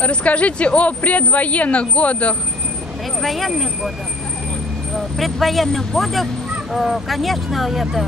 Расскажите о предвоенных годах. предвоенных годах. Э, В предвоенных годах, э, конечно, это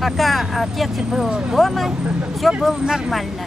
пока отец был дома, все было нормально.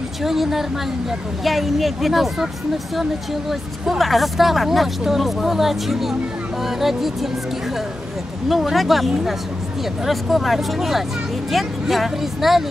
Ничего не нормально не было. Я имею в У виду, нас, собственно, все началось Скула- с того, раскула- что ну, раскулачили э, родительских э, это, ну, дедом. раскулачили. Раскулачили. И дед, да, Их признали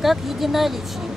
как единоличники.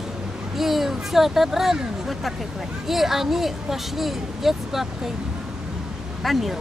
И все отобрали у них. вот так и говорит, И они пошли, дед с бабкой, по миру.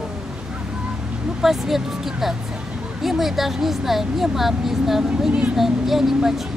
ну, по свету скитаться. И мы даже не знаем, ни мам не знала, мы не знаем, где они почили.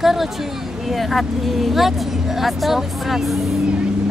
Короче, И от, и мать это, осталась,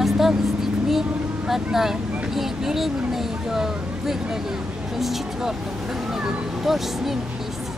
осталась с детьми одна. И беременная ее выгнали, уже с четвертым выгнали, тоже с ним вместе.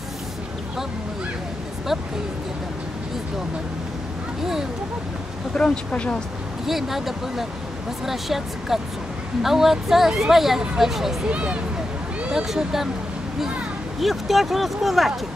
С, бабой, с бабкой и с дедом из дома. И Погромче, пожалуйста. ей надо было возвращаться к отцу. А у отца своя большая семья. Так что там, Их тоже раскулачили.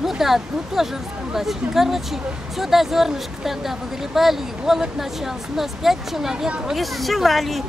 ну да, ну тоже раскулачили. Короче, сюда зернышко тогда выгребали, и голод начался. У нас пять человек И родственников. сшивали.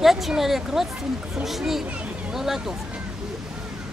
Пять человек родственников ушли в голодовку.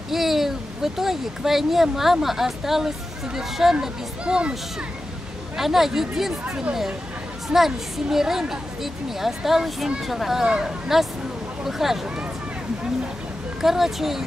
И в итоге к войне мама осталась совершенно без помощи. Она единственная с нами, с семерыми, с детьми, осталась э, нас выхаживать. Короче,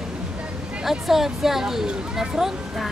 отца взяли на фронт, Да.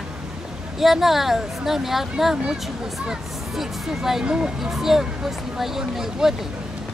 и она с нами одна мучилась вот всю войну и все послевоенные годы.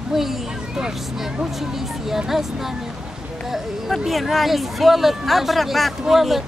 Мы тоже с ней мучились, и она с нами. Ка- и Побирали, весь голод наш, обрабатывали голод.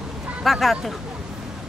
богатых.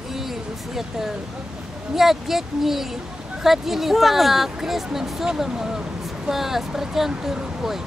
И это не одеть, не ходили Голые. по окрестным селам э, с, по- с протянутой рукой.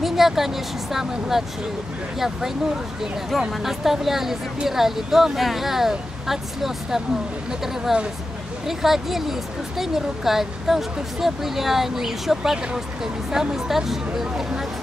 Меня, конечно, самый младший, я в войну рождена, Дома, оставляли, запирали дома, Да. я от слез там надрывалась. Приходили с пустыми руками, потому что все были они еще подростками, самый старший был 13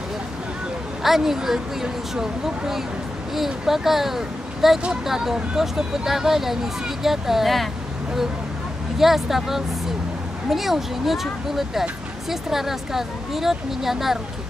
лет. Они были еще глупые, и пока дойдут до дома, то, что подавали, они съедят, а Да. э, я оставалась, мне уже нечего было дать. Сестра рассказывала, берет меня на руки,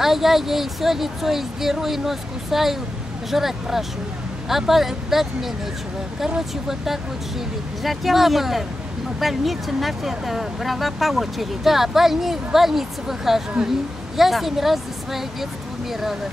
а я ей все лицо издеру и нос кусаю, жрать прошу. А дать мне нечего. Короче, вот так вот жили. Затем Мама- это, ну, больница нас это брала по очереди. Да, больни, в больнице выхаживали. Я Да. семь раз за свое детство умирала.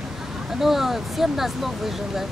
Но всем на зло выжила.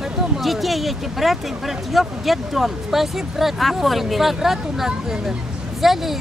Потом, э, Детей эти брат и братьев детдом. спасибо братьев, Оформили. два брата у нас было. Взяли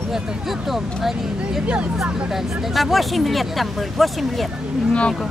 в этом детдом, они детдом воспитались. По 8 14 лет там были, 8 лет. Много.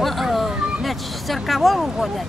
О, э, Значит, с 40 года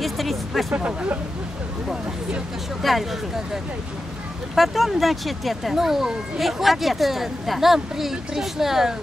и с 38 года. Что-то еще Дальше. Потом, значит, это... Ну, приходит, отец-то, э, да. нам при, пришла,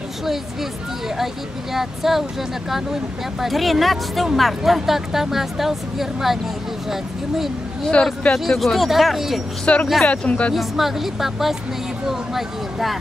пришло известие о гибели отца уже накануне Дня Победы. 13 марта. Он так там и остался в Германии лежать. И мы ни разу в 45-й жизни год. так и В 45-м году. не смогли попасть на его могилу. Да.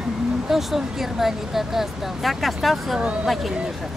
Потому что он в Германии так и остался. Так остался в могиле лежать.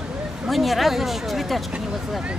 Мы Ну, ни разу еще? цветочка не возложили.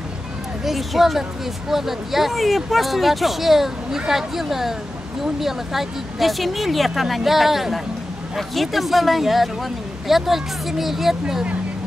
Весь Еще холод, весь холод. Я Ну и после э, чего? вообще не ходила, не умела ходить До. 7 лет она не Да. ходила. Не до была, семи, а ничего не Я только с 7 лет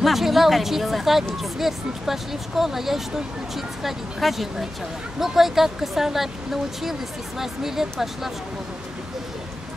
начала учиться ходить. Сверстники пошли в школу, а я еще только учиться ходить. Ходить начала. Ну, кое-как косолапить научилась и с 8 лет пошла в школу.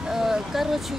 Э, Короче,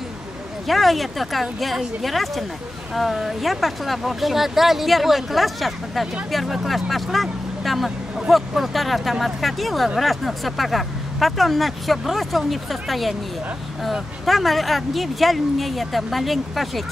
Я это как Ге- Герасина, э, я пошла в общем Голодали в первый долго. класс, сейчас подожди, в первый класс пошла, там год-полтора там отходила в разных сапогах, потом значит, все бросил не в состоянии. Э, Там одни взяли мне это маленько пожить.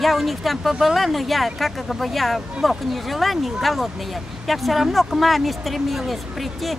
Я у них там побыла, но я, как бы я плохо не жила, не голодная. Я все равно к маме стремилась прийти,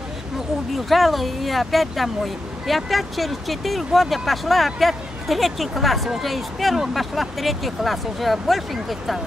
убежала и опять домой. И опять через 4 года пошла опять в третий класс. Уже из первого пошла в третий класс, уже большенькой стала.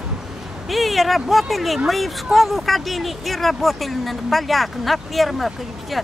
И работали, мы и в школу ходили, и работали на полях, на фермах, и все.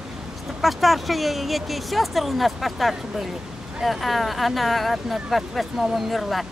Постарше эти сестры у нас постарше были. Э, а Она одна 28-го умерла.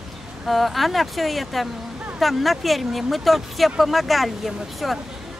Э, Она все это там на ферме, мы тоже все помогали ему, все.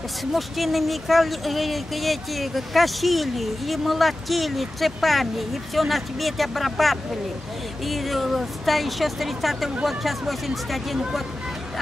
с мужчинами кол- э, эти, косили и молотили цепами, и все на свете обрабатывали. И э, еще с 30-го года, сейчас 81 год,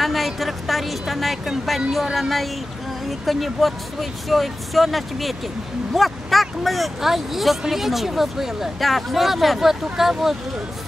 она и тракторист, она и комбайнер, она э, и коневодство, и все, и все на свете. Вот так мы А есть нечего было. Да, Мама, совершенно. вот у кого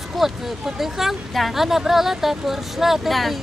скот подыхал, Да. она брала топор, шла от Да. этой...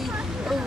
э,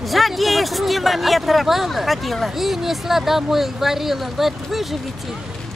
этот- За от этого 10 круга, километров отрубала ходила. И несла домой, варила. Говорит, выживете,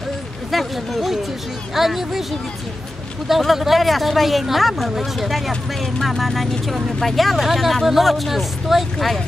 э, Значит, будете выживем. жить. Да. А не выживете, куда же Благодаря вас своей кормить надо маме, было чем? благодаря своей маме она ничего не боялась, Она она, была ночью. у нас стойкая. Ай.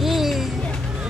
И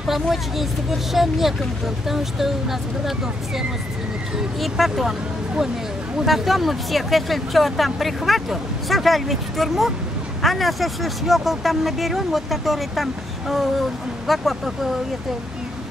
помочь ей совершенно некому было, потому что у нас голодов все родственники И потом, коми умерли. потом мы всех, если что там прихватывают, сажали ведь в тюрьму, а нас, если свекол там наберем, вот который там э, в окопах, э, это,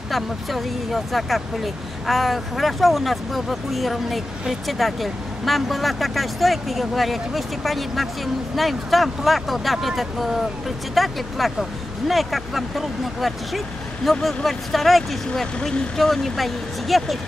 там мы все ее закапывали. А хорошо у нас был эвакуированный председатель. Мама была такая стойкая, и говорит, вы, Степанид Максим, знаем, сам плакал, даже этот э, председатель плакал, знаю, как вам трудно, говорит, жить, но вы, говорит, старайтесь, говорит, вы ничего не боитесь, ехать,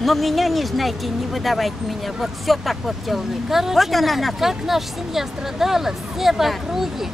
но меня не знаете, не выдавайте меня. Вот все так вот делали. Короче, вот она на- как наша семья страдала, все в Да. округе,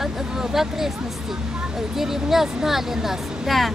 а, в, в окрестности э, деревня знали нас. Да.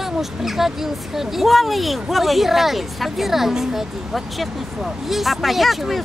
Потому что приходилось ходить. Голые, голые Подирались, ходили, подирались ходить. Вот честное слово. Есть а с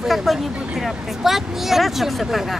было. какой-нибудь тряпкой. Спать не В разных сапогах.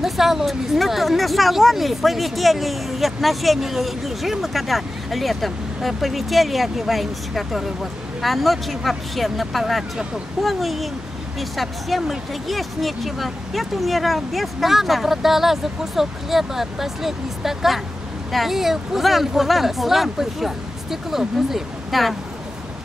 На соломе На, спали. на соломе прикрыть повители и отношения режима, когда летом э, повители одеваемся, которые вот. А ночью вообще на палатках голые и совсем же есть нечего. Я умирал без конца. Мама продала за кусок хлеба последний стакан. да. И пузырь лампу, вот, лампу, лампу еще. стекло, пузырь. Да.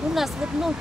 У нас вот, ну,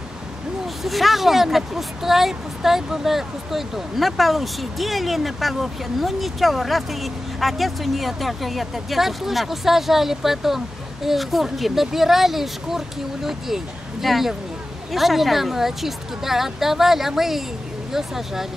ну совершенно пустая, пустая была, пустой дом. На полу сидели, на полу все. Ну ничего, раз и отец у нее тоже это дедушка наш. Картошку сажали потом, э, Шкурки. набирали шкурки у людей в Да. деревне. И Они сажали. нам очистки да, отдавали, а мы ее сажали.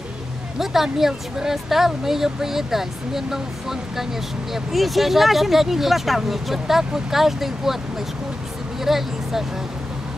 Ну там мелочь вырастала, мы ее поедали. Семенного фонда, конечно, не было. И Сажать опять не хватало ничего. Вот так вот каждый год мы шкурки собирали и сажали.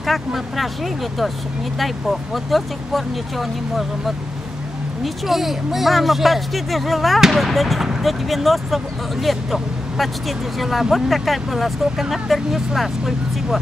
Как мы прожили до сих, не дай бог. Вот до сих пор ничего не можем. Вот ничего. И Мама уже- почти дожила вот до, до 90 лет. то. Почти дожила. Вот такая была. Сколько она перенесла, сколько всего.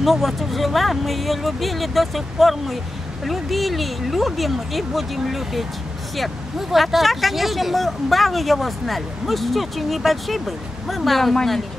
Ну вот жила, мы ее любили до сих пор. Мы любили, любим и будем любить всех. Мы вот Отца, так конечно, жили. мы мало его знали. Мы же очень небольшие были. Мы мало знали. маленькие.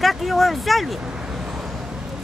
Как его взяли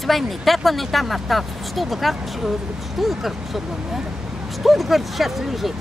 с войны, так он и там остался. Штутгарт, э, Штутгарт, да? Штутгарт сейчас лежит.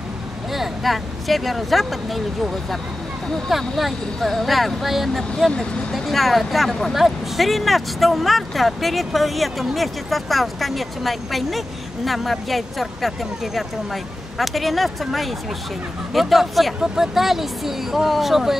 Э, Да, северо-западный или юго-западный. ну там лагерь, Да. военнопленных недалеко Да, от там этого вот. кладбища. 13 марта, перед этим месяц остался конец мая- войны, нам объявят 45-9 мая, а 13 мая извещение. И Вот то мы все. по- попытались, и, Ой. чтобы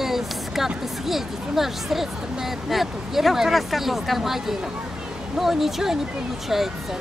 как-то съездить. У нас же средств на это Да. нету. В Я Германии съездить на. Но ничего не получается.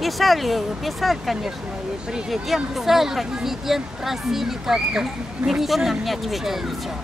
Писали, писали, конечно, и президенту. Писали, ну, президент, просили как-то. Никто нам не ответил получается. ничего.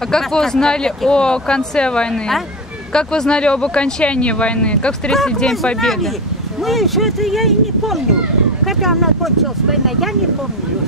А как вы узнали о конце войны? А? Как вы узнали об окончании войны? Как встретили Как День? Победы? Мы что это я и не помню. Когда она кончилась война, я не помню.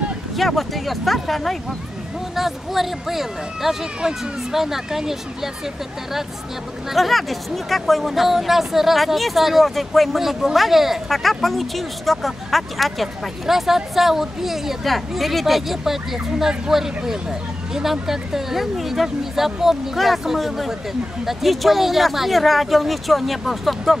Я вот ее старше, она его. Ну, у нас горе было. Даже и кончилась война. Конечно, для всех это радость необыкновенная. Радость никакой у нас Но у не нас было. раз Одни отстали, слезы, кое мы надували, уже- пока получилось только от- отец погиб. Раз отца убили, Да, убили, погиб отец, у нас горе было. И нам как-то не- не, даже не не запомнили Как мы вот это. Да Ничего у нас маленькая радио, ничего не было, чтобы дом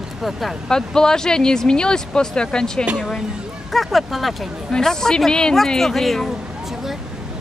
спасали. А положение изменилось после окончания войны? Какое положение? Ну, Работали семейное хвост и или- гриву. Чего?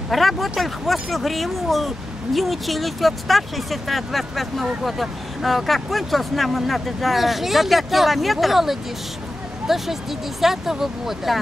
Работали хвост и гриву, не учились. Вот старшая сестра 28 года, э, как кончилась, нам надо за, жили за 5 так в километров. голоде ж до 60-го года. Да.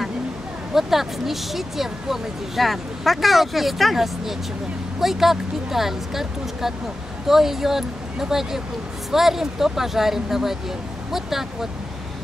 Вот так, в нищете, в голоде жили. Да. Пока уже встали. у нас нечего. Кое-как питались, картошка одну. То ее на воде сварим, то пожарим на воде. Вот так вот.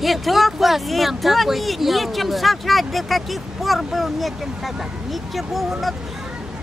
И, И- то, и квас и нам то не- нечем сажать, до каких пор был нечем сажать. Ничего у нас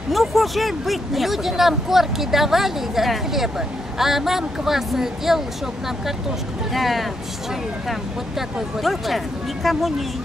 Ну, хуже быть некуда. Люди нам корки давали Да. от хлеба, а мам квас э, делал, чтобы нам картошку Да, ой, там. Вот такой вот Доча, квас. никому не,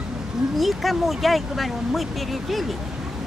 никому, я и говорю, мы пережили,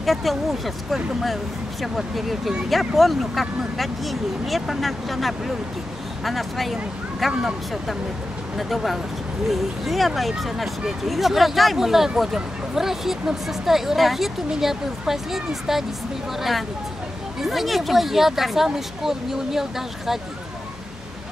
это ужас, сколько мы всего пережили. Я помню, как мы ходили, и это нас все на блюде. Она своим говном все там и надувалась. И ела, и все на свете. Ее я мы была уходим. в рахитном состоянии. Да. Рахит у меня был в последней стадии своего Да. развития. Из-за Ну, него я ей до кормить. самой школы не умел даже ходить.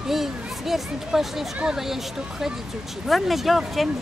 И сверстники пошли в школу, а я еще только ходить учиться. Главное дело всем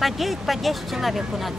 по 9, по 10 человек у нас.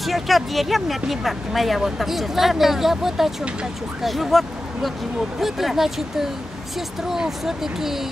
Все, сейчас деревня, одни бабки, моя вот там И сестра, главное, там я вот о чем хочу сказать. живот, вот живут. Вот, значит, э, сестру все-таки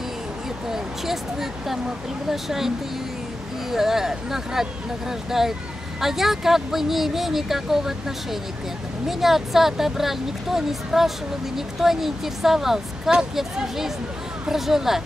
чествует, там, э, приглашает и, и, э, наград- награждает. А я как бы не имею никакого отношения к этому. Меня отца отобрали, никто не спрашивал и никто не интересовался, как я всю жизнь прожила.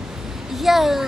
Я, э,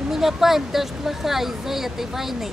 у меня память даже плохая из-за этой войны.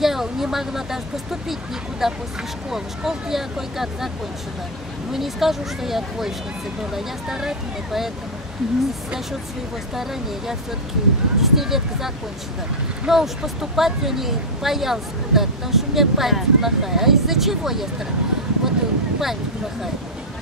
Я не могла даже поступить никуда после школы. Школу я кое-как закончила. Ну, не скажу, что я двоечницей была. Я старательная, поэтому за счет своего старания я все-таки десятилетка закончила. Но уж поступать я не боялась куда-то, потому что у меня память плохая. А из-за чего я стараюсь? Вот э, память плохая.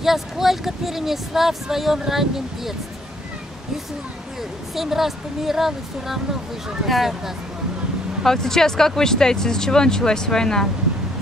Я сколько перенесла в своем раннем детстве. И э, семь раз помирала, и все равно выжила Да. А вот сейчас, как вы считаете, из-за чего началась война?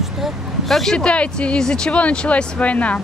Что? Как чего? считаете, из-за чего началась война?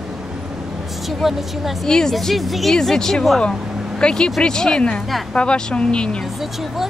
С чего началась Из- война? Из- из- Из-за из-за чего? чего? Какие Из-за чего? причины, Да. по вашему мнению? Из-за чего?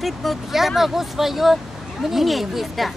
Ты вот Я давай. могу свое мнение, Мнение, высказать. да.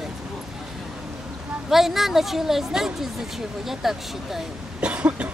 Война началась, знаете, из-за чего? Я так считаю.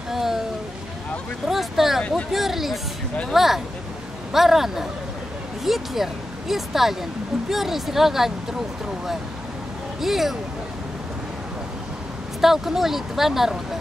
Э, Просто уперлись два барана. Гитлер и Сталин уперлись рогами друг друга. И столкнули два народа.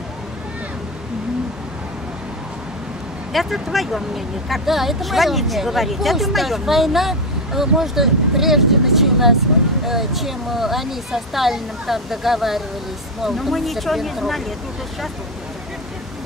Это твое мнение, как Да, это мое мнение. говорит. Пусть это мое мнение. война, э, может, прежде началась, э, чем э, они со Сталиным там договаривались. мол, Но мы ничего не Риббентроп. знали, это сейчас.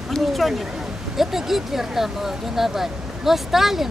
Мы ничего не знали. Это Гитлер там виноват. Но Сталин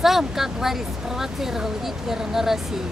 сам, как говорится, спровоцировал Гитлера на Россию.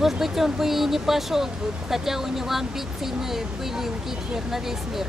Может быть, он бы и не пошел бы, хотя у него амбиции были у Гитлера на весь мир.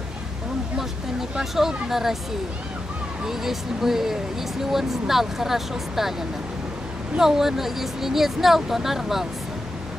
Он, может, и не пошел бы на Россию, и если бы, если он знал хорошо Сталина. Но он, если не знал, то нарвался.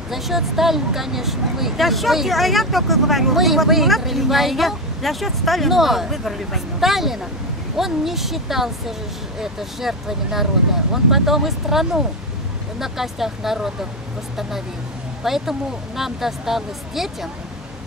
За счет Сталина, конечно, мы За счет, а выиграли. я только говорю, Мы вот выиграли меня, войну, я за счет Сталина но выиграли войну. Сталин, он не считался это жертвами народа. Он потом и страну на костях народа восстановил. Поэтому нам досталось детям,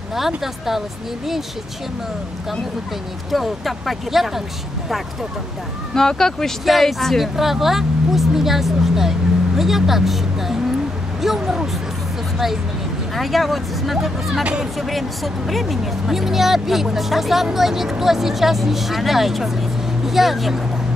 нам досталось не меньше, чем э, кому бы то ни было. Кто там погиб? Я так считаю. Да, кто там, да. Ну а как вы Я, а, не считаете, права, пусть меня осуждают. Но я так считаю. И умру со, со своим мнением. А я вот смотрю, смотрю все время суд времени. И Смотрю, мне обидно, что со мной никто сейчас не считается. не Я же,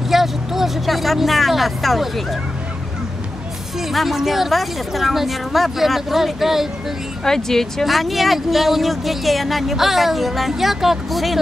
я же тоже Сейчас одна она осталась столько. жить. Мама умерла, сестра умерла, брат умер. и- а дети? Они одни, у них и- детей она не А выходила. я как будто, Сын,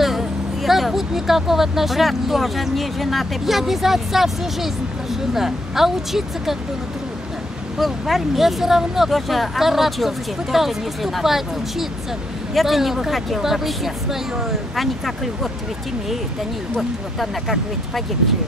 как будто никакого отношения Брат тоже не женатый был. Я без отца всю жизнь прожила, а учиться как было трудно. Был в армии. Я все равно тоже карабкалась, пыталась поступать, учиться. Это по- не выходил вообще. свое Они как льгот ведь имеют, они льгот, вот она как ведь погибшая.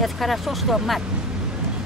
Это хорошо, что мать,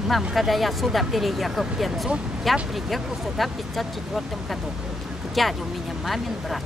мама, когда я сюда переехал в Пензу, я приехал сюда в 54 году. Дядя у меня, мамин брат.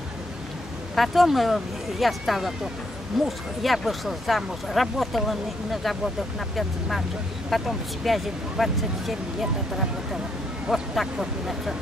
Потом э, я стала тут, муж, я вышла замуж, работала на, на заводах на Пензмаше, потом в связи 27 лет отработала. Вот так вот насчет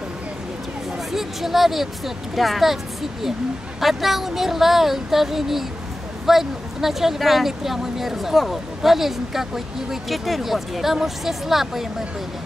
этих дела. Семь человек все-таки, Да. представьте себе. Одна умерла, даже не в, войну- в начале Да. войны прямо умерла. С голоду, да. Болезнь какой-то не ей Потому что все слабые мы были.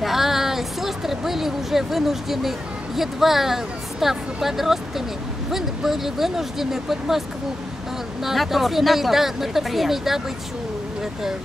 Да. А сестры были уже вынуждены, едва став подростками, вы, были вынуждены под Москву э, на, На торф, торфяной, на торф да- на торфяной предприятие. добычу, это,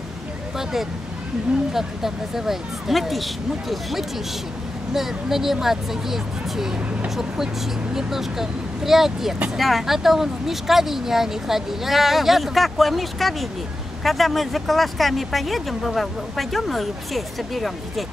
под это, как там называется? Мытищ, мытищ. мытищи. на- наниматься, ездить, чтобы хоть немножко приодеться. Да. А то он в мешковине они ходили. Да, а я какой мешковине. Когда мы за колосками поедем, бывало, пойдем мы и все соберем дети.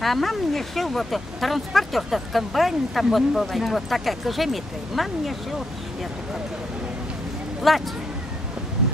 А мама мне шил вот транспортер, тот комбайн там вот бывает, вот такая кожемитая. Мама мне шил это как платье.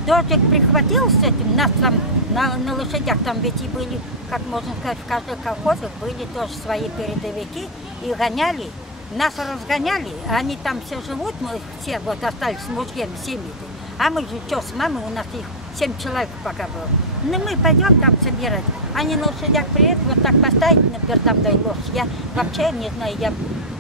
Дождик прихватил с этим, нас там на, на лошадях там ведь и были, как можно сказать, в каждых колхозах были тоже свои передовики и гоняли. Нас разгоняли, они там все живут, мы все вот остались с мужьями, семьи. А мы же что, с мамой, у нас их семь человек пока было. Ну мы пойдем там собирать. Они на лошадях приедут, вот так поставить на передо мной лошадь. Я вообще не знаю, я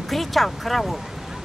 кричал караул.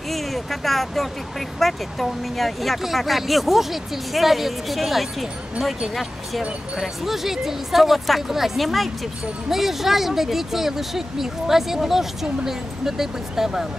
И когда дождик прихватит, то у меня, я Какие пока были бегу, служители все, советской все власти? эти ноги ляжки все красивые. Служители Что вот так власти. поднимаете все. Наезжали на детей лошадьми. Спасибо, лошадь умная на дыбы вставала.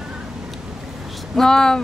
Ну а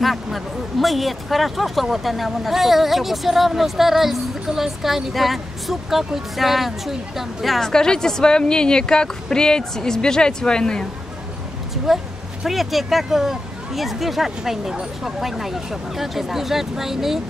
Как мы? Мы это хорошо, что вот она у нас. А, они все равно старались за колосками, Да. хоть суп какой-то Да. сварить, что-нибудь там было. Да. скажите свое мнение, как впредь избежать войны? Чего? Впредь и как э, избежать войны, вот, чтобы война еще не Как начиналась. избежать войны?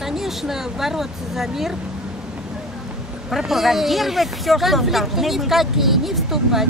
Конечно, бороться за мир. Пропагандировать все, что Конфликты должны ни в быть. какие, не вступать.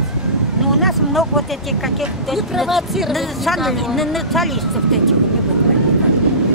Но у нас много вот этих каких-то... Не провоцировать на- националистов этих.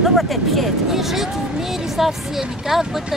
Ну вот это все это. И жить в мире со всеми, как бы то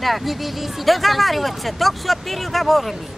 Да. не вели себя Договариваться, только что переговорами.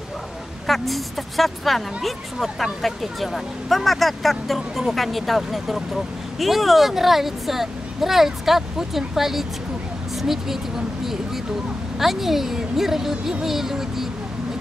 Как с- со странами, видишь, вот там такие дела. Помогать как друг другу, они должны друг другу. И Вот мне нравится, нравится, как Путин политику с Медведевым ве- ведут. Они миролюбивые люди,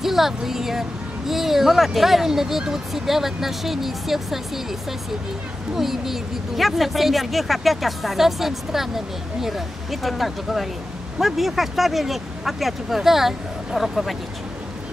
деловые и Молодые. правильно ведут себя в отношении всех соседей, соседей. Ну, имею в виду я бы, со например, всеми- их опять со оставила. всеми странами мира. И ты так же говори. Мы бы их оставили опять бы Да. руководить.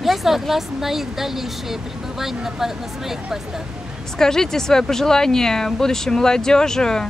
Я согласна на их дальнейшее пребывание на, на своих постах. Скажите свое пожелание будущей молодежи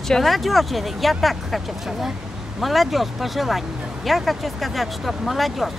сейчас. Молодежи, я так хочу сказать. Молодежь, пожелание. Я хочу сказать, чтобы молодежь,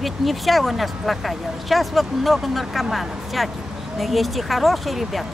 ведь не вся у нас плохая. Сейчас вот много наркоманов всяких, но есть и хорошие ребята.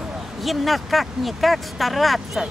Им надо как-никак стараться,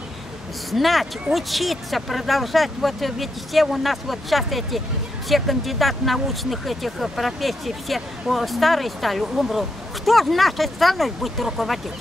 знать, учиться, продолжать. Вот ведь все у нас вот сейчас эти все кандидаты научных этих э, профессий, все о, старые стали, умрут. Кто же нашей страной будет руководить?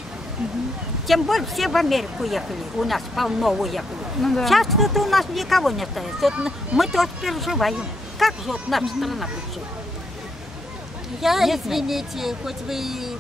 Тем более все в Америку ехали, у нас полно уехали. Ну да. Сейчас тут у нас никого не остается. Вот мы тоже переживаем. Как же вот наша страна будет жить? Я, извините, хоть вы и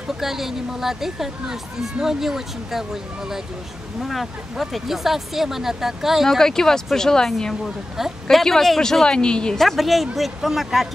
к поколению молодых относитесь, но не очень довольна молодежью. Ну, а вот эти. Не совсем она такая. Ну а как какие у вас хотелось. пожелания будут? А? Какие у вас пожелания быть, есть? Добрей быть, помогать.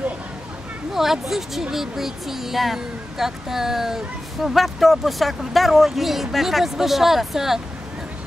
Ну, отзывчивее быть и Да. как-то В автобусах, в дороге. не, либо не возвышаться,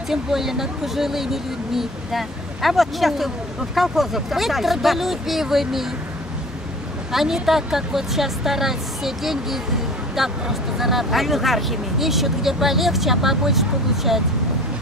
тем более над пожилыми людьми. Да. А вот сейчас в колхозах Быть трудолюбивыми, а не так, как вот сейчас стараются все деньги так просто зарабатывать. олигархами. Ищут где полегче, а побольше получать.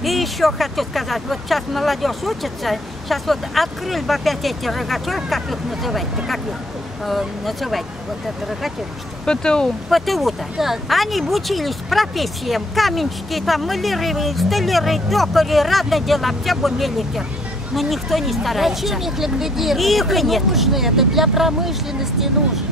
И еще хочу сказать, вот сейчас молодежь учится, сейчас вот открыли бы опять эти рогачевки, как их называть-то, как их э, называть, вот это рогачевки, что ПТУ. ПТУ-то. Так. Они учились профессиям, каменщики, там, маляры, столяры, токари, разные дела, все бы умели все. Но никто не старается. Зачем их ликвидировать? Их это и нет. нужно, это для промышленности нужно.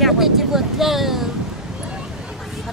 Я вот вот- эти вот для э,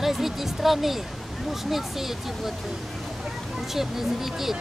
развития страны нужны все эти вот учебные заведения.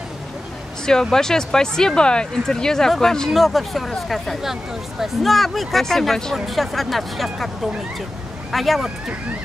Все, большое спасибо. Интервью Мы вам закончено. много все И рассказали. вам тоже спасибо. Ну а вы как Спасибо вот большое. сейчас о нас, сейчас как думаете? А я вот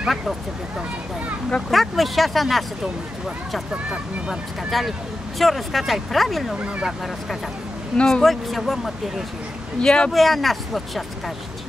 вопрос себе тоже задаю. Как вы сейчас о нас думаете? Вот сейчас вот как мы вам сказали. Все рассказали, правильно мы вам рассказали? Ну, Сколько всего мы пережили? я- Что вы о нас вот сейчас скажете?